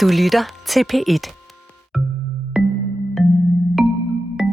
Du lytter til P1.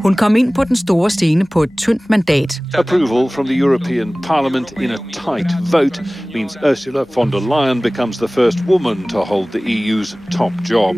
Hun kom ind på den store scene på et tyndt mandat. Approval from the European Parliament in a tight vote means Ursula von der Leyen becomes the first woman to hold the EU's top job.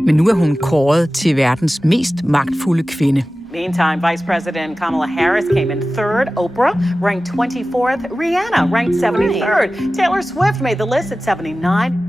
Men nu er hun kåret til verdens mest magtfulde kvinde. Meantime, Vice President Kamala Harris came in third. Oprah ranked 24th. Rihanna ranked 73rd. Taylor Swift made the list at 79.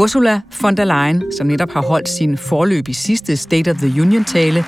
Ursula von der Leyen, som netop har holdt sin forløb i sidste State of the Union-tale,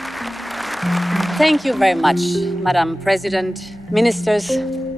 Thank you very much, Madam President, ministers,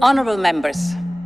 honorable members.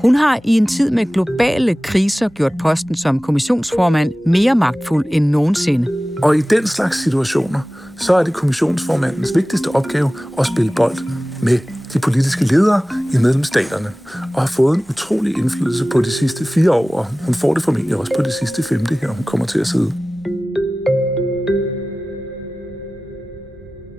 Hun har i en tid med globale kriser gjort posten som kommissionsformand mere magtfuld end nogensinde. Og i den slags situationer, så er det kommissionsformandens vigtigste opgave at spille bold med de politiske ledere i medlemsstaterne, og har fået en utrolig indflydelse på de sidste fire år, og hun får det formentlig også på de sidste femte her, hun kommer til at sidde.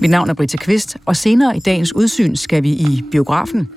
Mit navn er Britta Kvist, og senere i dagens udsyn skal vi i biografen.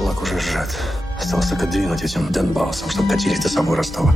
Лак уже сжат. Осталось только двинуть этим Донбассом, чтобы катились до самого Ростова.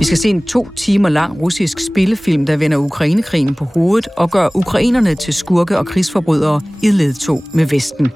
Vi skal se en to timer lang russisk spillefilm, der vender Ukrainekrigen på hovedet og gør ukrainerne til skurke og krigsforbrydere i ledtog med Vesten.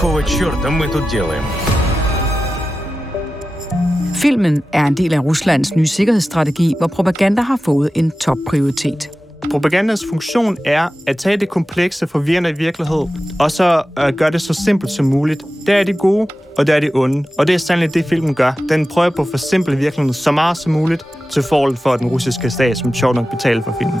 Filmen er en del af Ruslands nye sikkerhedsstrategi, hvor propaganda har fået en topprioritet. Propagandas funktion er at tage det komplekse, forvirrende virkelighed, og så øh, gøre det så simpelt som muligt. Der er det gode, og der er det onde. Og det er sandelig det, filmen gør. Den prøver på at forsimple virkeligheden så meget som muligt til forhold for den russiske stat, som sjovt nok betaler for filmen.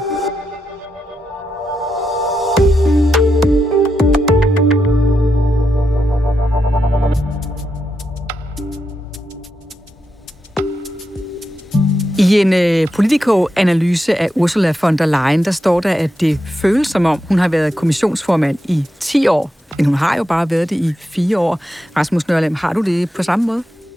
I en øh, Politico-analyse af Ursula von der Leyen, der står der, at det føles som om, hun har været kommissionsformand i 10 år. Men hun har jo bare været det i 4 år. Rasmus Nørlem, har du det på samme måde?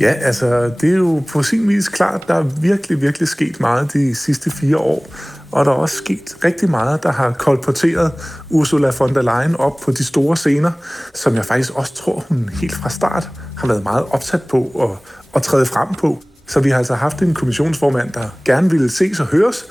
Ja, altså, det er jo på sin vis klart, der er virkelig, virkelig sket meget de sidste fire år. Og der er også sket rigtig meget, der har kolporteret Ursula von der Leyen op på de store scener, som jeg faktisk også tror, hun helt fra start har været meget opsat på at, at træde frem på. Så vi har altså haft en kommissionsformand, der gerne ville ses og høres,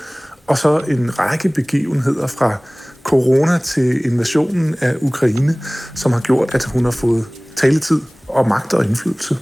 og så en række begivenheder fra corona til invasionen af Ukraine, som har gjort, at hun har fået taletid og magt og indflydelse.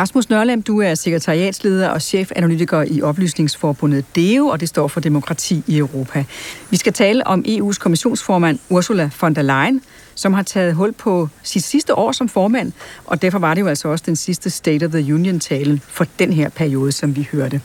Rasmus Nørlem, du er sekretariatsleder og chefanalytiker i Oplysningsforbundet DEO, og det står for Demokrati i Europa. Vi skal tale om EU's kommissionsformand Ursula von der Leyen, som har taget hul på sit sidste år som formand, og derfor var det jo altså også den sidste State of the Union-tale for den her periode, som vi hørte.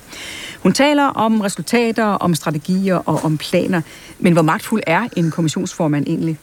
Hun taler om resultater, om strategier og om planer, men hvor magtfuld er en kommissionsformand egentlig?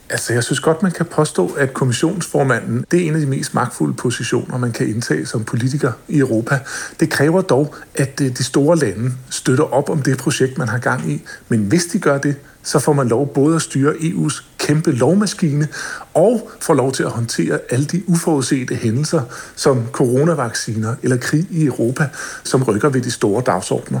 Altså, jeg synes godt, man kan påstå, at kommissionsformanden, det er en af de mest magtfulde positioner, man kan indtage som politiker i Europa. Det kræver dog, at øh, de store lande støtter op om det projekt, man har gang i. Men hvis de gør det, så får man lov både at styre EU's kæmpe lovmaskine og får lov til at håndtere alle de uforudsete hændelser, som coronavacciner eller krig i Europa, som rykker ved de store dagsordner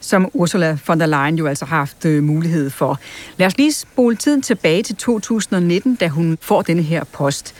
som Ursula von der Leyen jo altså har haft øh, mulighed for. Lad os lige spole tiden tilbage til 2019, da hun får denne her post.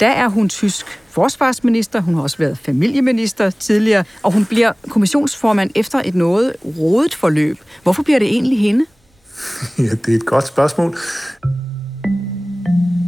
Der er hun tysk forsvarsminister, hun har også været familieminister tidligere, og hun bliver kommissionsformand efter et noget rodet forløb. Hvorfor bliver det egentlig hende? Ja, det er et godt spørgsmål.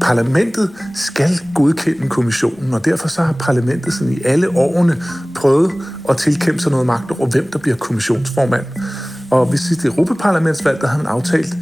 Parlamentet skal godkende kommissionen, og derfor så har parlamentet sådan i alle årene prøvet at tilkæmpe sig noget magt over, hvem der bliver kommissionsformand. Og ved sidste Europaparlamentsvalg, der har man aftalt,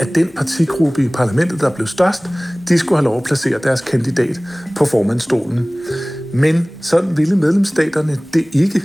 at den partigruppe i parlamentet, der blev størst, de skulle have lov at placere deres kandidat på formandstolen. Men sådan ville medlemsstaterne det ikke.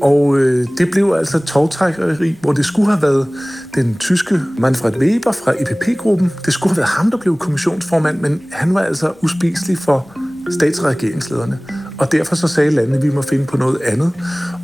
Og øh, det blev altså togtrækkeri, hvor det skulle have været den tyske Manfred Weber fra EPP-gruppen. Det skulle have været ham, der blev kommissionsformand, men han var altså uspiselig for stats- og regeringslederne. Og derfor så sagde landene, at vi må finde på noget andet.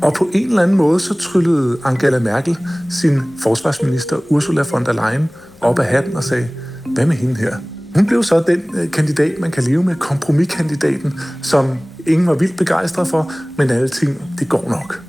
Og på en eller anden måde, så tryllede Angela Merkel sin forsvarsminister Ursula von der Leyen op af hatten og sagde, hvad med hende her? Hun blev så den øh, kandidat, man kan leve med, kompromiskandidaten, som ingen var vildt begejstret for, men alle ting, det går nok.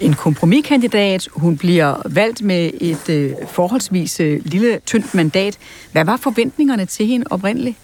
en kompromiskandidat. Hun bliver valgt med et øh, forholdsvis øh, lille, tyndt mandat. Hvad var forventningerne til hende oprindeligt?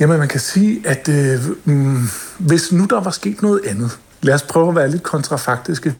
Jamen, man kan sige, at øh, mm, hvis nu der var sket noget andet, lad os prøve at være lidt kontrafaktiske.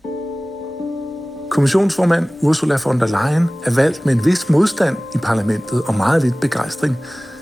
Kommissionsformand Ursula von der Leyen er valgt med en vis modstand i parlamentet og meget lidt begejstring.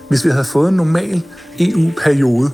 Hvis vi havde fået en normal EU-periode,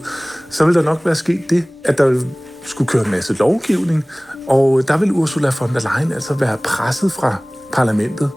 så ville der nok være sket det, at der skulle køre en masse lovgivning, og der ville Ursula von der Leyen altså være presset fra parlamentet.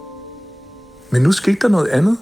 Men nu skete der noget andet.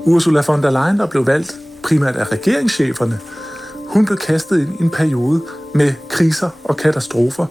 Ursula von der Leyen, der blev valgt primært af regeringscheferne, hun blev kastet ind i en periode med kriser og katastrofer.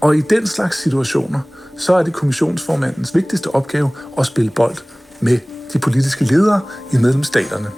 Og i den slags situationer, så er det kommissionsformandens vigtigste opgave at spille bold med de politiske ledere i medlemsstaterne.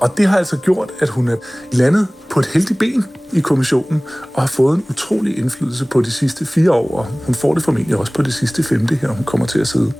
Og det har altså gjort, at hun er landet på et heldigt ben i kommissionen og har fået en utrolig indflydelse på de sidste fire år, og hun får det formentlig også på de sidste femte her, hun kommer til at sidde.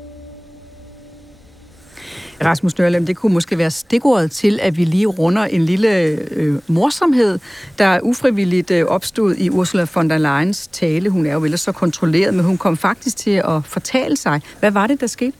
Rasmus Nørlem, det kunne måske være stikordet til, at vi lige runder en lille øh, morsomhed, der ufrivilligt øh, opstod i Ursula von der Leyens tale. Hun er jo ellers så kontrolleret, men hun kom faktisk til at fortale sig. Hvad var det, der skete?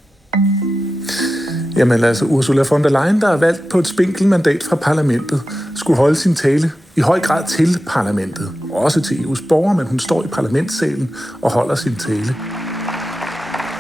Jamen altså, Ursula von der Leyen, der er valgt på et spinkelt mandat fra parlamentet, skulle holde sin tale i høj grad til parlamentet, og også til EU's borgere, men hun står i parlamentssalen og holder sin tale.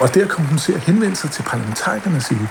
Og der kom hun til at henvende sig til parlamentarikerne og sige,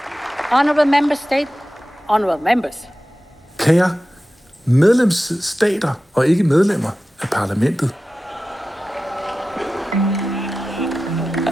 Honorable member state, honorable members. Kære medlemsstater og ikke medlemmer af parlamentet.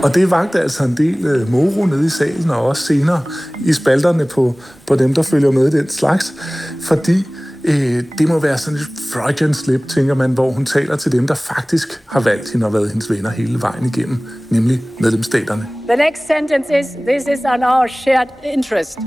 Og det vagte altså en del øh, moro nede i salen, og også senere i spalterne på, på dem, der følger med den slags. Fordi øh, det må være sådan et Freudian slip, tænker man, hvor hun taler til dem, der faktisk har valgt hende og været hendes venner hele vejen igennem, nemlig medlemsstaterne. The next sentence is, this is on our shared interest.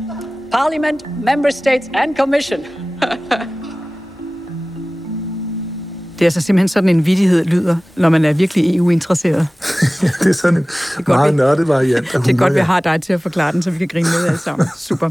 Parliament, member states and commission. Det er altså simpelthen sådan en vidighed lyder, når man er virkelig EU-interesseret. det er sådan en det meget nørdet variant. Det er godt, vi har dig til at forklare den, så vi kan grine med alle sammen. Super.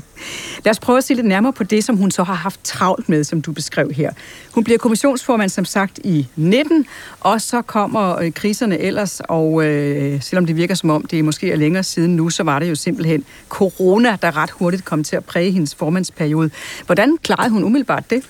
Lad os prøve at se lidt nærmere på det, som hun så har haft travlt med, som du beskrev her. Hun bliver kommissionsformand, som sagt, i 19, og så kommer øh, kriserne ellers, og øh, selvom det virker som om, det er måske er længere siden nu, så var det jo simpelthen corona, der ret hurtigt kom til at præge hendes formandsperiode. Hvordan klarede hun umiddelbart det?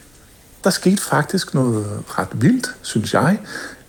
Der skete faktisk noget ret vildt, synes jeg,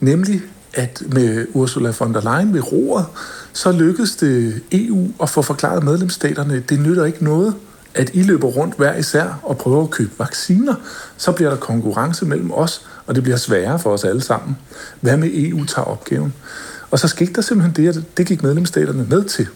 nemlig at med Ursula von der Leyen ved roret, så lykkedes det EU at få forklaret medlemsstaterne, det nytter ikke noget, at I løber rundt hver især og prøver at købe vacciner. Så bliver der konkurrence mellem os, og det bliver sværere for os alle sammen. Hvad med EU tager opgaven? Og så skete der simpelthen det, at det gik medlemsstaterne med til.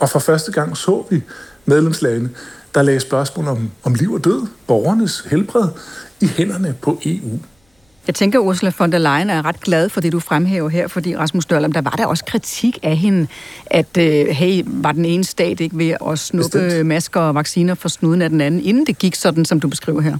Og for første gang så vi medlemslandene, der lagde spørgsmål om, om liv og død, borgernes helbred, i hænderne på EU. Jeg tænker, Ursula von der Leyen er ret glad for det, du fremhæver her, fordi Rasmus Dørlem, der var der også kritik af hende, at øh, hey, var den ene stat ikke ved at snuppe Bestemt. masker og vacciner for snuden af den anden, inden det gik sådan, som du beskriver her?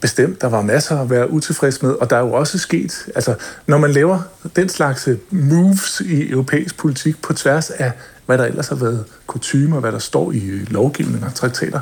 Bestemt, der var masser at være utilfreds med, og der er jo også sket, altså når man laver den slags øh, moves i europæisk politik på tværs af hvad der ellers har været kutumer, hvad der står i øh, lovgivning og traktater,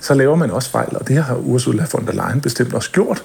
så laver man også fejl, og det har Ursula von der Leyen bestemt også gjort.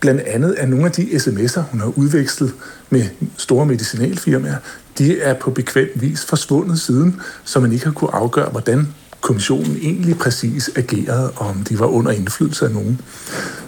Blandt andet er nogle af de sms'er, hun har udvekslet med store medicinalfirmaer, de er på bekvem vis forsvundet siden, så man ikke har kunne afgøre, hvordan kommissionen egentlig præcis agerede, og om de var under indflydelse af nogen.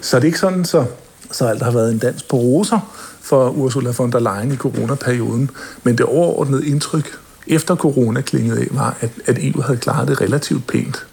Så det er ikke sådan, så, så alt har været en dans på roser for Ursula von der Leyen i coronaperioden, men det overordnede indtryk efter corona klingede af, var, at, at EU havde klaret det relativt pænt.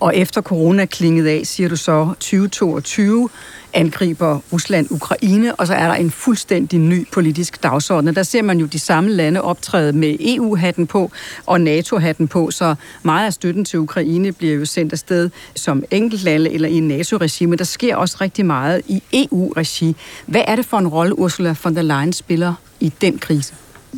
Og efter corona klingede af, siger du så, 2022 angriber Rusland Ukraine, og så er der en fuldstændig ny politisk dagsorden. Der ser man jo de samme lande optræde med EU-hatten på og NATO-hatten på, så meget af støtten til Ukraine bliver jo sendt afsted som enkeltlande eller i NATO-regime. der sker også rigtig meget i EU-regi. Hvad er det for en rolle, Ursula von der Leyen spiller i den krise?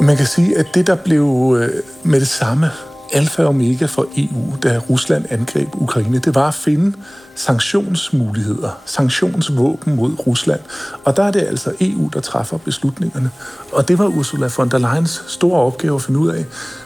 Man kan sige, at det, der blev øh, med det samme alfa og omega for EU, da Rusland angreb Ukraine, det var at finde sanktionsmuligheder, sanktionsvåben mod Rusland. Og der er det altså EU, der træffer beslutningerne. Og det var Ursula von der Leyens store opgave at finde ud af,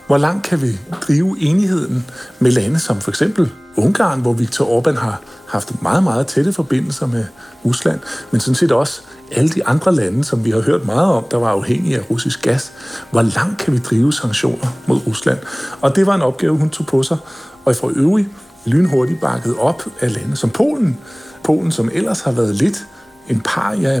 hvor langt kan vi drive enigheden med lande som for eksempel Ungarn, hvor Viktor Orbán har haft meget, meget tætte forbindelser med Rusland, men sådan set også alle de andre lande, som vi har hørt meget om, der var afhængige af russisk gas. Hvor langt kan vi drive sanktioner mod Rusland? Og det var en opgave, hun tog på sig, og for øvrigt lynhurtigt bakket op af lande som Polen. Polen, som ellers har været lidt en paria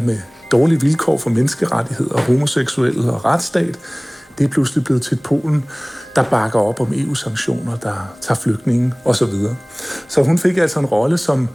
med dårlige vilkår for menneskerettigheder, homoseksuelle og retsstat, det er pludselig blevet til Polen, der bakker op om EU-sanktioner, der tager flygtninge osv. Så hun fik altså en rolle som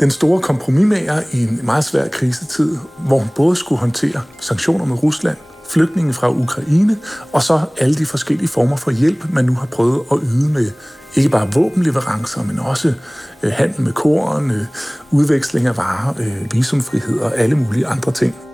den store kompromismager i en meget svær krisetid, hvor hun både skulle håndtere sanktioner med Rusland, flygtninge fra Ukraine, og så alle de forskellige former for hjælp, man nu har prøvet at yde med ikke bare våbenleverancer, men også øh, handel med korn, øh, udveksling af varer, øh, visumfrihed og alle mulige andre ting.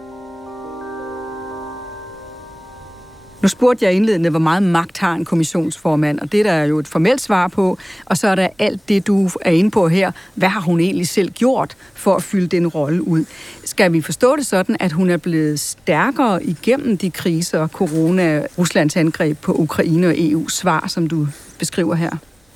Nu spurgte jeg indledende, hvor meget magt har en kommissionsformand, og det der er jo et formelt svar på. Og så er der alt det, du er inde på her. Hvad har hun egentlig selv gjort for at fylde den rolle ud? Skal vi forstå det sådan, at hun er blevet stærkere igennem de kriser, corona, Ruslands angreb på Ukraine og EU svar, som du beskriver her?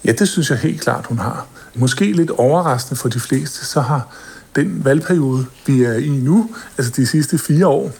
Ja, det synes jeg helt klart, hun har. Måske lidt overraskende for de fleste, så har den valgperiode, vi er i nu, altså de sidste fire år,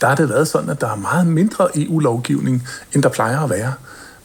der har det været sådan, at der er meget mindre EU-lovgivning, end der plejer at være.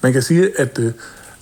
Man kan sige, at øh,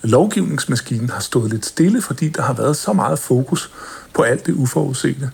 lovgivningsmaskinen har stået lidt stille, fordi der har været så meget fokus på alt det uforudsete.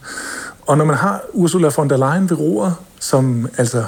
Og når man har Ursula von der Leyen ved roret, som altså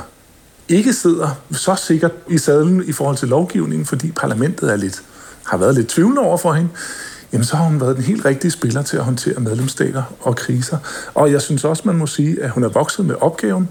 ikke sidder så sikkert i sadlen i forhold til lovgivningen, fordi parlamentet er lidt, har været lidt tvivlende over for hende, jamen så har hun været den helt rigtige spiller til at håndtere medlemsstater og kriser. Og jeg synes også, man må sige, at hun er vokset med opgaven.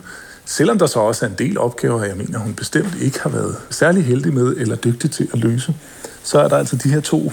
Selvom der så også er en del opgaver, jeg mener, hun bestemt ikke har været særlig heldig med eller dygtig til at løse, så er der altså de her to,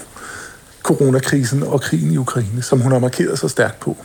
coronakrisen og krigen i Ukraine, som hun har markeret sig stærkt på.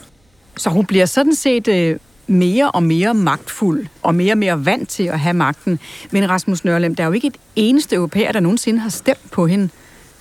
Så hun bliver sådan set øh, mere og mere magtfuld, og mere og mere vant til at have magten. Men Rasmus Nørlem, der er jo ikke et eneste europæer, der nogensinde har stemt på hende.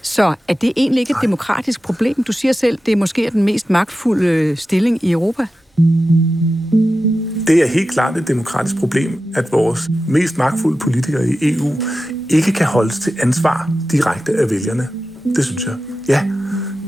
Så er det egentlig ikke et demokratisk problem? Du siger selv, det er måske den mest magtfulde øh, stilling i Europa. Det er helt klart et demokratisk problem, at vores mest magtfulde politikere i EU ikke kan holdes til ansvar direkte af vælgerne. Det synes jeg. Ja,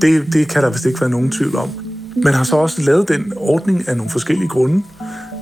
det, det kan der vist ikke være nogen tvivl om. Man har så også lavet den ordning af nogle forskellige grunde.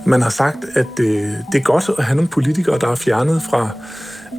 Man har sagt, at øh, det er godt at have nogle politikere, der er fjernet fra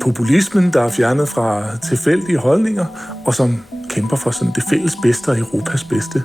populismen, der er fjernet fra tilfældige holdninger, og som kæmper for sådan det fælles bedste og Europas bedste.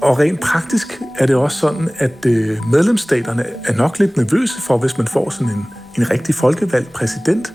Og rent praktisk er det også sådan, at øh, medlemsstaterne er nok lidt nervøse for, hvis man får sådan en, en rigtig folkevalgt præsident.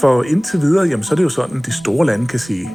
For indtil videre, jamen, så er det jo sådan, at de store lande kan sige,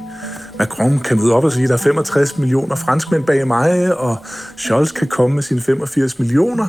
Macron kan møde op og sige, at der er 65 millioner franskmænd bag mig, og Scholz kan komme med sine 85 millioner.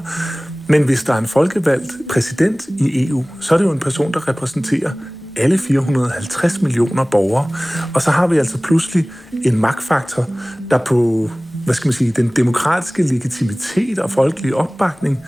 Men hvis der er en folkevalgt præsident i EU, så er det jo en person, der repræsenterer alle 450 millioner borgere. Og så har vi altså pludselig en magtfaktor, der på hvad skal man sige, den demokratiske legitimitet og folkelige opbakning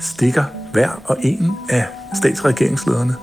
stikker hver og en af statsregeringslederne.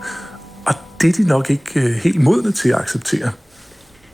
Og det er de nok ikke øh, helt modne til at acceptere.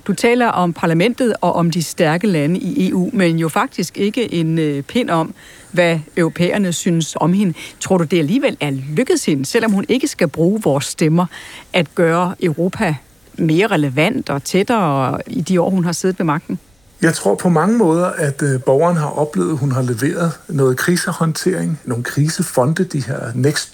Du taler om parlamentet og om de stærke lande i EU, men jo faktisk ikke en øh, pind om, hvad europæerne synes om hende. Tror du, det alligevel er lykkedes hende, selvom hun ikke skal bruge vores stemmer, at gøre Europa mere relevant og tættere i de år, hun har siddet ved magten? Jeg tror på mange måder, at øh, borgeren har oplevet, at hun har leveret noget krisehåndtering, nogle krisefonde, de her Next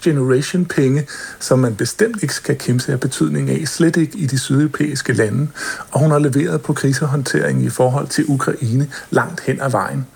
Generation penge, som man bestemt ikke skal kæmpe sig af betydning af, slet ikke i de sydeuropæiske lande. Og hun har leveret på krisehåndtering i forhold til Ukraine langt hen ad vejen.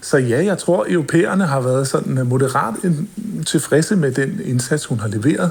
Så ja, jeg tror, at europæerne har været sådan øh, moderat øh, tilfredse med den indsats, hun har leveret.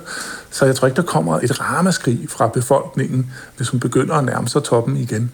Så jeg tror ikke, der kommer et ramaskrig fra befolkningen, hvis hun begynder at nærme sig toppen igen.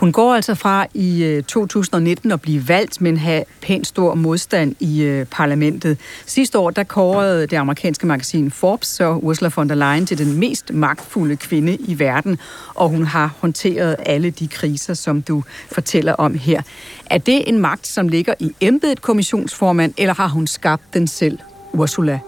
Hun går altså fra i øh, 2019 at blive valgt, men have pænt stor modstand i øh, parlamentet. Sidste år, der kårede det amerikanske magasin Forbes så Ursula von der Leyen til den mest magtfulde kvinde i verden, og hun har håndteret alle de kriser, som du fortæller om her. Er det en magt, som ligger i embedet kommissionsformand, eller har hun skabt den selv, Ursula?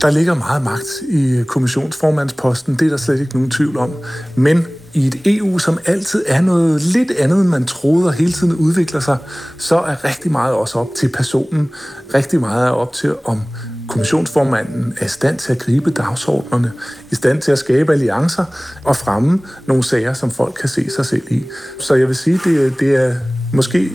Der ligger meget magt i øh, kommissionsformandsposten, det er der slet ikke nogen tvivl om. Men i et EU, som altid er noget lidt andet, end man troede, og hele tiden udvikler sig, så er rigtig meget også op til personen. Rigtig meget er op til, om kommissionsformanden er i stand til at gribe dagsordnerne, i stand til at skabe alliancer og fremme nogle sager, som folk kan se sig selv i. Så jeg vil sige, det, det er måske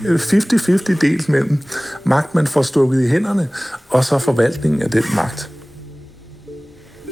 50-50 delt mellem magt, man får stukket i hænderne, og så forvaltningen af den magt.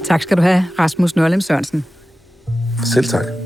Tak skal du have, Rasmus Nørlem Sørensen. Selv tak.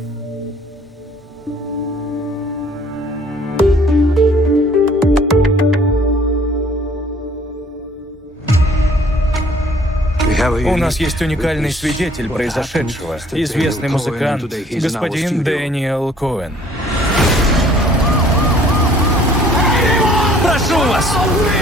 У нас есть уникальный свидетель произошедшего, известный музыкант, господин Дэниел Коэн. Прошу вас,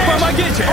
помогите!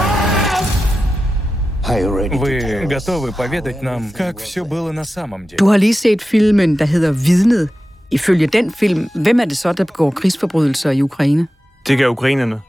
Вы готовы поведать нам, как все было на самом деле? Du har lige set filmen, der hedder Vidnet. Ifølge den film, hvem er det så, der begår krigsforbrydelser i Ukraine? Det gør ukrainerne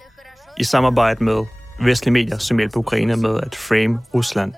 i samarbejde med vestlige medier, som hjælper Ukraine med at frame Rusland.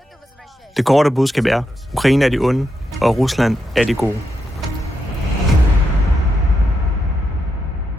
det korte budskab er, Ukraine er de onde, og Rusland er de gode.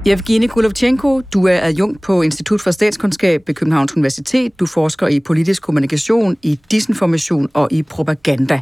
Evgeni Kulovchenko, du er adjunkt på Institut for Statskundskab ved Københavns Universitet. Du forsker i politisk kommunikation, i disinformation og i propaganda.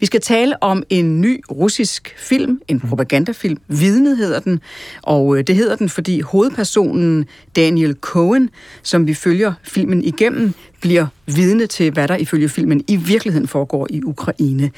Vi skal tale om en ny russisk film, en propagandafilm. Vidnet hedder den, og øh, det hedder den, fordi hovedpersonen Daniel Cohen, som vi følger filmen igennem, bliver vidne til, hvad der ifølge filmen i virkeligheden foregår i Ukraine.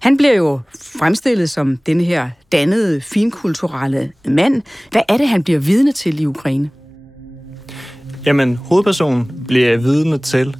Han bliver jo fremstillet som den her dannede, finkulturelle mand. Hvad er det, han bliver vidne til i Ukraine? Jamen, hovedpersonen bliver vidne til,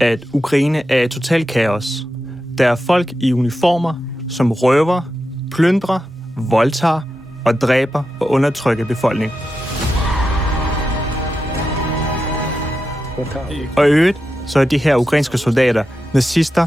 at Ukraine er et totalt kaos. Der er folk i uniformer, som røver, plyndrer, voldtager og dræber og undertrykker befolkningen. Og i øvrigt, så er de her ukrainske soldater nazister,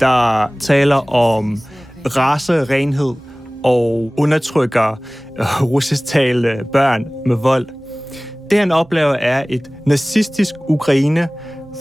der taler om racerenhed og undertrykker øh, russisktalende børn med vold. Det han oplever er et nazistisk Ukraine,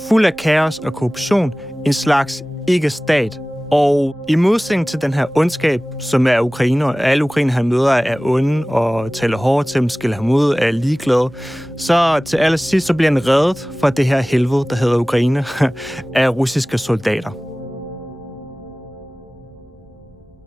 fuld af kaos og korruption, en slags ikke-stat. Og i modsætning til den her ondskab, som er ukrainer, alle ukrainer han møder er onde og taler hårdt til dem, skiller ham ud, er ligeglade, så til allersidst så bliver han reddet fra det her helvede, der hedder Ukraine, af russiske soldater.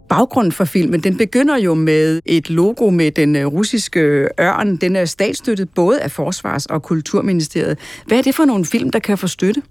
Baggrunden for filmen, den begynder jo med et logo med den øh, russiske ørn. Den er statsstøttet både af Forsvars- og Kulturministeriet. Hvad er det for nogle film, der kan få støtte?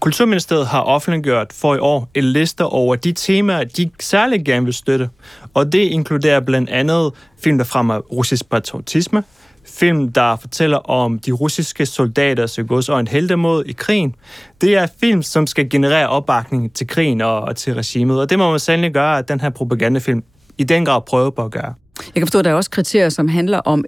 Kulturministeriet har offentliggjort for i år en liste over de temaer, de særligt gerne vil støtte. Og det inkluderer blandt andet film, der fremmer russisk patriotisme, film, der fortæller om de russiske soldaters en heldemod i krigen. Det er film, som skal generere opbakning til krigen og, og til regimet, og det må man sandelig gøre, at den her propagandafilm i den grad prøver på at gøre. Jeg kan forstå, at der er også kriterier, som handler om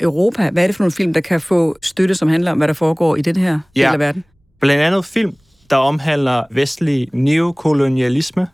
Europa. Hvad er det for nogle film, der kan få støtte, som handler om, hvad der foregår i den her ja. del af verden? Blandt andet film, der omhandler vestlig neokolonialisme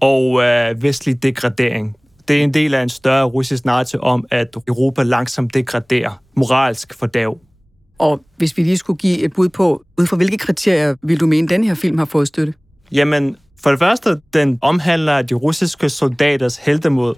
og øh, vestlig degradering. Det er en del af en større russisk narrativ om, at Europa langsomt degraderer moralsk for dag. Og hvis vi lige skulle give et bud på, ud fra hvilke kriterier vil du mene, den her film har fået støtte? Jamen, for det første, den omhandler de russiske soldaters heldemod.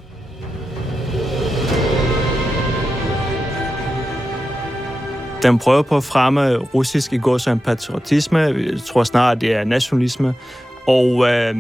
Den prøver på at fremme russisk i går som patriotisme. Jeg tror snart, det er nationalisme. Og øh,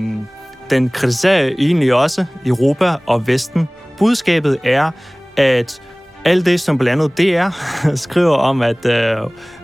den kritiserer egentlig også Europa og Vesten. Budskabet er, at alt det, som blandt andet DR skriver om, at øh,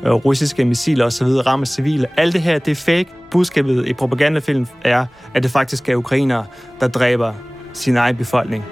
øh russiske missiler osv. rammer civile, alt det her, det er fake. Budskabet i propagandafilmen er, at det faktisk er ukrainere, der dræber sin egen befolkning.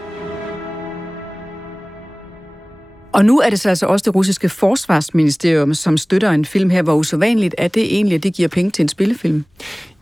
Og nu er det så altså også det russiske forsvarsministerium, som støtter en film her. Hvor usædvanligt er det egentlig, at de giver penge til en spillefilm?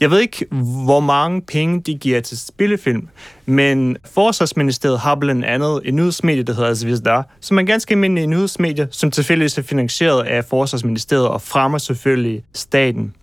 Jeg ved ikke, hvor mange penge de giver til spillefilm, men Forsvarsministeriet har blandt andet en nyhedsmedie, der hedder Zvezda, som er en ganske almindelig nyhedsmedie, som tilfældigvis er finansieret af Forsvarsministeriet og fremmer selvfølgelig staten.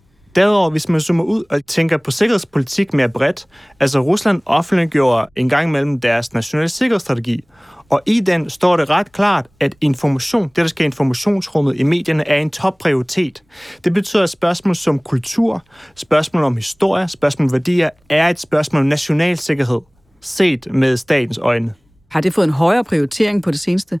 Derudover, hvis man zoomer ud og tænker på sikkerhedspolitik mere bredt, altså Rusland offentliggjorde en gang imellem deres nationale sikkerhedsstrategi, og i den står det ret klart, at information, det der skal informationsrummet i medierne, er en topprioritet. Det betyder, at spørgsmål som kultur, spørgsmål om historie, spørgsmål om værdier, er et spørgsmål om national sikkerhed, set med statens øjne. Har det fået en højere prioritering på det seneste?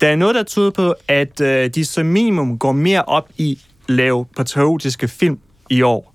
Der er noget, der tyder på, at øh, de som minimum går mere op i lave patriotiske film i år.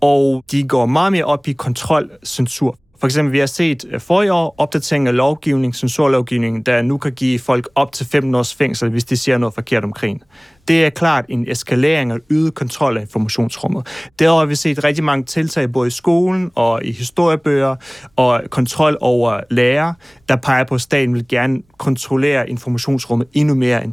Og de går meget mere op i kontrol, censur. For eksempel, vi har set øh, for i år opdatering af lovgivning, censurlovgivningen, der nu kan give folk op til 15 års fængsel, hvis de siger noget forkert om krigen. det er klart en eskalering og øget kontrol af informationsrummet. Derudover har vi set rigtig mange tiltag både i skolen og i historiebøger og kontrol over lærer, der peger på, at staten vil gerne kontrollere informationsrummet endnu mere end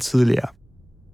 tidligere.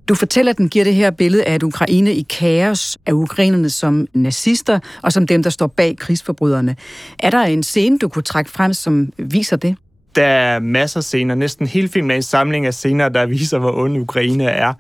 Du fortæller, at den giver det her billede af et Ukraine i kaos, af ukrainerne som nazister og som dem, der står bag krigsforbryderne. Er der en scene, du kunne trække frem, som viser det? Der er masser af scener. Næsten hele filmen er en samling af scener, der viser, hvor onde Ukraine er.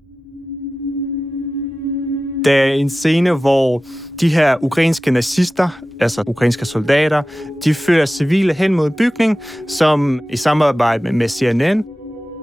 Der er en scene, hvor de her ukrainske nazister, altså ukrainske soldater, de fører civile hen mod en bygning, som i samarbejde med CNN.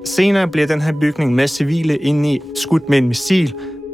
Senere bliver den her bygning med civile inde i skudt med en missil.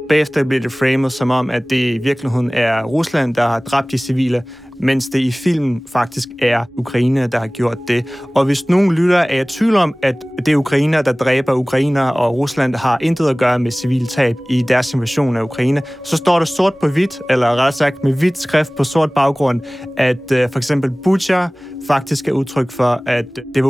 Bagefter bliver det framet som om, at det i virkeligheden er Rusland, der har dræbt de civile mens det i filmen faktisk er Ukraine, der har gjort det. Og hvis nogen lytter er i tvivl om, at det er Ukraine, der dræber Ukrainer, og Rusland har intet at gøre med civil tab i deres invasion af Ukraine, så står der sort på hvidt, eller ret sagt med hvidt skrift på sort baggrund, at øh, for eksempel Bucha faktisk er udtryk for, at det var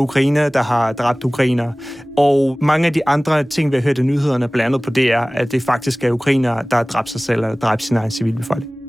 Ukraine, der har dræbt ukrainer. Og mange af de andre ting, vi har hørt i nyhederne, blandt andet på det er, at det faktisk er ukrainer, der har dræbt sig selv eller dræbt sin egen civilbefolkning.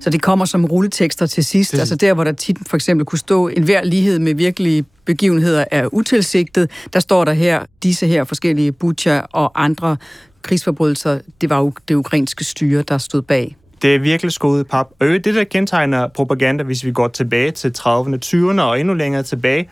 Så det kommer som rulletekster til sidst. Det... Altså der, hvor der tit for eksempel kunne stå en hver lighed med virkelige begivenheder er utilsigtet. Der står der her, disse her forskellige butcher og andre krigsforbrydelser, det var jo det ukrainske styre, der stod bag. Det er virkelig skåret pap. Og det, der kendetegner propaganda, hvis vi går tilbage til 30'erne, 20'erne og endnu længere tilbage,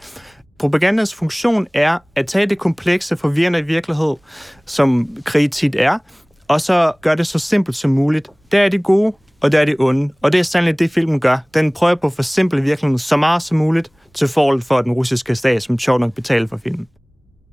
Propagandas funktion er at tage det komplekse, forvirrende virkelighed, som krig tit er, og så gøre det så simpelt som muligt. Der er de gode, og det er det onde. Og det er sandelig det, filmen gør. Den prøver på at forsimple virkeligheden så meget som muligt til forhold for den russiske stat, som sjovt nok betaler for filmen.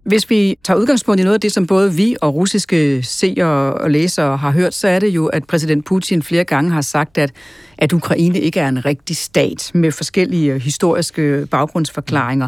Hvis vi tager udgangspunkt i noget af det, som både vi og russiske seere og læsere har hørt, så er det jo, at præsident Putin flere gange har sagt, at, at Ukraine ikke er en rigtig stat med forskellige historiske baggrundsforklaringer.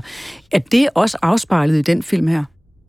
Er det også afspejlet i den film her?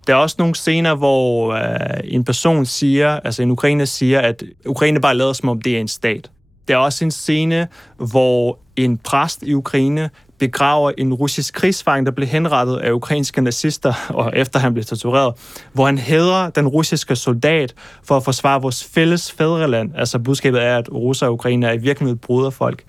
Der er også nogle scener, hvor øh, en person siger, altså en ukrainer siger, at Ukraine bare lader som om det er en stat. Der er også en scene, hvor en præst i Ukraine begraver en russisk krigsfang, der blev henrettet af ukrainske nazister, og efter han blev tortureret, hvor han hædrer den russiske soldat for at forsvare vores fælles fædreland. Altså budskabet er, at russer og ukrainer er i virkeligheden bruderfolk.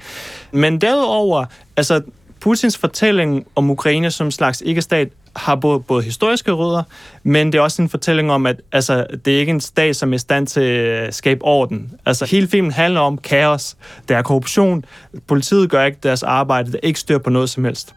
Men derudover, altså Putins fortælling om Ukraine som en slags ikke-stat har både, både historiske rødder, men det er også en fortælling om, at altså, det er ikke en stat, som er i stand til at skabe orden. Altså, hele filmen handler om kaos. Der er korruption. Politiet gør ikke deres arbejde. Der er ikke styr på noget som helst.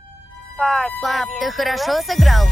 Пап, ты хорошо сыграл?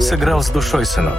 Сыграл с душой, сынок.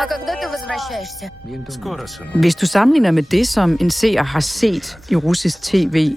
А когда ты возвращаешься? Скоро, сынок. Hvis du sammenligner med det, som en seer har set i russisk tv,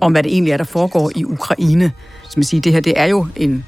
om hvad det egentlig er, der foregår i Ukraine, som siger, det her det er jo en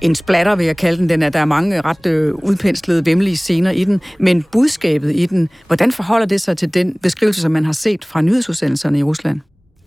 en splatter, vil jeg kalde den. den er, der er mange ret øh, udpenslede, vemmelige scener i den. Men budskabet i den, hvordan forholder det sig til den beskrivelse, som man har set fra nyhedsudsendelserne i Rusland?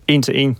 En til en.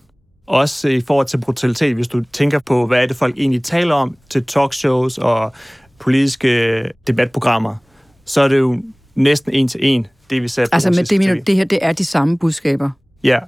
Også i forhold til brutalitet, hvis du tænker på, hvad er det folk egentlig taler om til talkshows og politiske debatprogrammer, så er det jo næsten en til en, det vi ser på Altså, men det, mener, det her, det er de samme budskaber? Ja.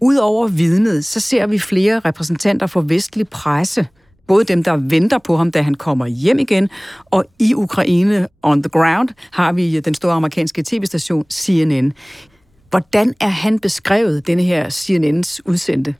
Udover vidnet, så ser vi flere repræsentanter for vestlig presse, både dem, der venter på ham, da han kommer hjem igen, og i Ukraine on the ground har vi øh, den store amerikanske tv-station CNN. Hvordan er han beskrevet, denne her CNN's udsendte?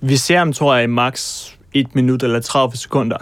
Vi ser ham, tror jeg, i max 1 minut eller 30 sekunder.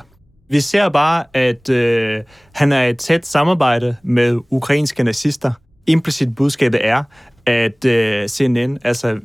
Vi ser bare, at øh, han er i et tæt samarbejde med ukrainske nazister. Implicit budskabet er, at øh, CNN, altså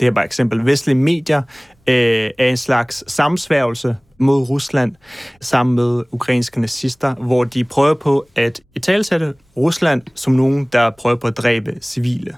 det er bare eksempel, vestlige medier, øh, er en slags samsværgelse mod Rusland sammen med ukrainske nazister, hvor de prøver på at italesætte Rusland som nogen, der prøver på at dræbe civile.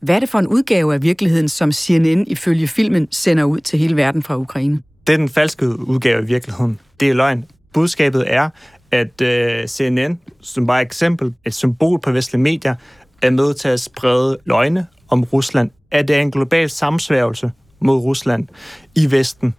Hvad er det for en udgave af virkeligheden, som CNN ifølge filmen sender ud til hele verden fra Ukraine? Det er den falske udgave af virkeligheden. Det er løgn. Budskabet er, at øh, CNN, som bare et eksempel, et symbol på vestlige medier, er med til at sprede løgne om Rusland. At det er en global samsværgelse mod Rusland i Vesten.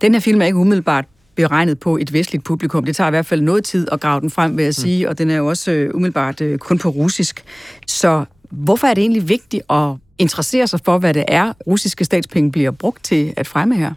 Den her film er ikke umiddelbart beregnet på et vestligt publikum. Det tager i hvert fald noget tid at grave den frem, vil jeg sige, mm. og den er jo også øh, umiddelbart øh, kun på russisk. Så hvorfor er det egentlig vigtigt at interessere sig for, hvad det er, russiske statspenge bliver brugt til at fremme her?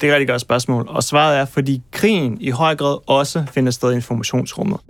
Det er et rigtig godt spørgsmål, og svaret er, fordi krigen i høj grad også finder sted i informationsrummet.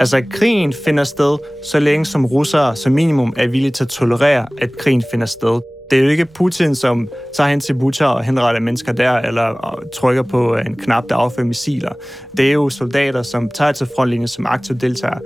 Altså, krigen finder sted, så længe som russere som minimum er villige til at tolerere, at krigen finder sted. Det er jo ikke Putin, som tager hen til Butcher og henretter mennesker der, eller trykker på en knap, der affyrer missiler. Det er jo soldater, som tager til frontlinjen som aktivt deltager.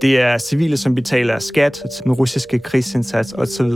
Det er civile, som betaler skat til den russiske krigsindsats osv.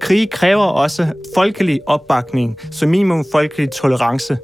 Krig kræver også folkelig opbakning, som minimum folkelig tolerance.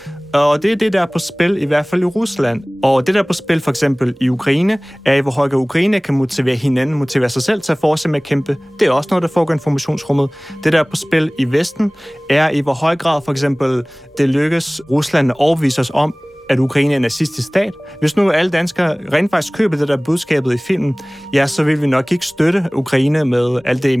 Og det er det, der er på spil, i hvert fald i Rusland. Og det, der er på spil for eksempel i Ukraine, er i hvor høj Ukraine kan motivere hinanden, motivere sig selv til at fortsætte med at kæmpe. Det er også noget, der foregår i informationsrummet. Det, der er på spil i Vesten, er i hvor høj grad for eksempel det lykkes Rusland at overbevise os om, at Ukraine er en nazistisk stat. Hvis nu alle danskere rent faktisk køber det der budskabet i filmen, ja, så vil vi nok ikke støtte Ukraine med alt det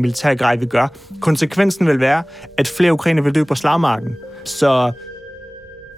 militære grej, vi gør. Konsekvensen vil være, at flere ukrainer vil dø på slagmarken. Så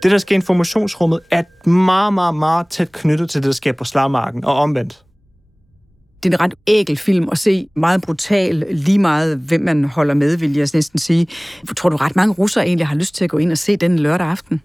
det, der sker i informationsrummet, er meget, meget, meget tæt knyttet til det, der sker på slagmarken, og omvendt. Det er en ret ægel film at se, meget brutal, lige meget hvem man holder med, vil jeg næsten sige. Tror du ret mange russere egentlig har lyst til at gå ind og se den lørdag aften?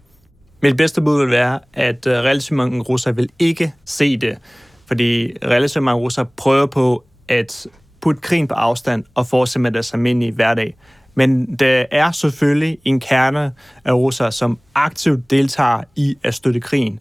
Mit bedste bud vil være, at øh, relativt mange russere vil ikke se det, fordi relativt mange russere prøver på at putte krigen på afstand og fortsætte med deres almindelige hverdag. Men der er selvfølgelig en kerne af russere, som aktivt deltager i at støtte krigen.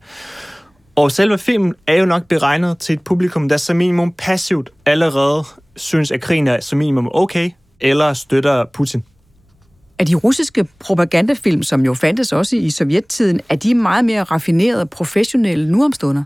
Og selve filmen er jo nok beregnet til et publikum, der som minimum passivt allerede synes, at krigen er som minimum okay, eller støtter Putin. Er de russiske propagandafilm, som jo fandtes også i sovjettiden, er de meget mere raffinerede og professionelle nu om stunder?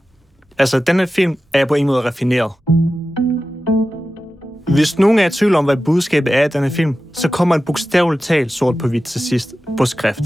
Altså, denne film er på en måde raffineret. Hvis nogen er i tvivl om, hvad budskabet er i denne film, så kommer en bogstaveligt talt sort på hvidt til sidst på skrift.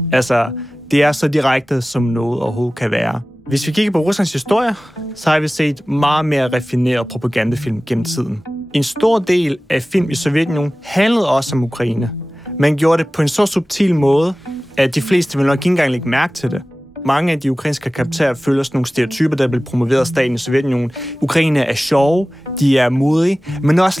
Altså, det er så direkte, som noget overhovedet kan være. Hvis vi kigger på Ruslands historie, så har vi set meget mere raffineret propagandafilm gennem tiden. En stor del af film i Sovjetunionen handlede også om Ukraine. Man gjorde det på en så subtil måde, at de fleste vil nok ikke engang lægge mærke til det. Mange af de ukrainske karakterer følger sådan nogle stereotyper, der blev promoveret af staten i Sovjetunionen. Ukraine er sjove, de er modige, men også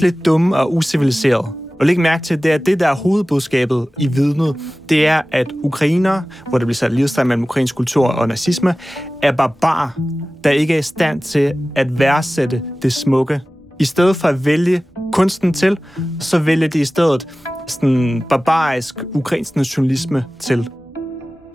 lidt dumme og usiviliserede. Og læg mærke til, det er det, der er hovedbudskabet i vidnet. Det er, at ukrainer, hvor der bliver sat livstegn mellem ukrainsk kultur og nazisme, er barbar, der ikke er i stand til at værdsætte det smukke. I stedet for at vælge kunsten til, så vælger de i stedet sådan barbarisk ukrainsk nationalisme til.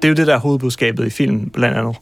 Det er jo det, der er hovedbudskabet i filmen, blandt andet.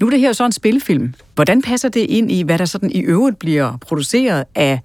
Nu er det her så en spilfilm. Hvordan passer det ind i, hvad der sådan i øvrigt bliver produceret af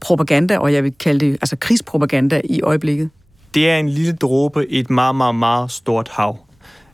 propaganda, og jeg vil kalde det altså krigspropaganda i øjeblikket? Det er en lille dråbe i et meget, meget, meget stort hav.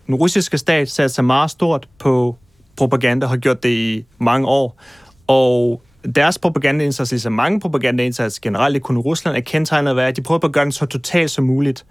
Den russiske stat satte sig meget stort på propaganda, har gjort det i mange år, og deres propagandaindsats, ligesom mange propagandaindsats generelt, kun i Rusland, er kendetegnet ved, at de prøver at gøre den så totalt som muligt.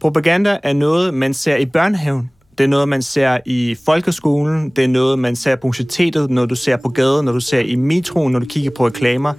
Propaganda er noget, man ser i børnehaven. Det er noget, man ser i folkeskolen. Det er noget, man ser på universitetet, når du ser på gaden, når du ser i metroen, når du kigger på reklamer.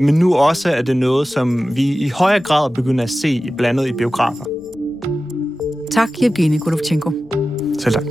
Men nu også er det noget, som vi i højere grad begynder at se blandet i biografer. Tak, Evgeni Golovchenko. Selv tak.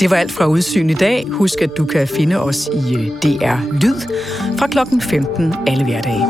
Det var alt fra Udsyn i dag. Husk, at du kan finde os i øh, DR Lyd fra klokken 15 alle hverdage.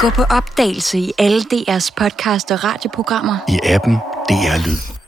Gå på opdagelse i alle DR's podcast og radioprogrammer. I appen DR Lyd.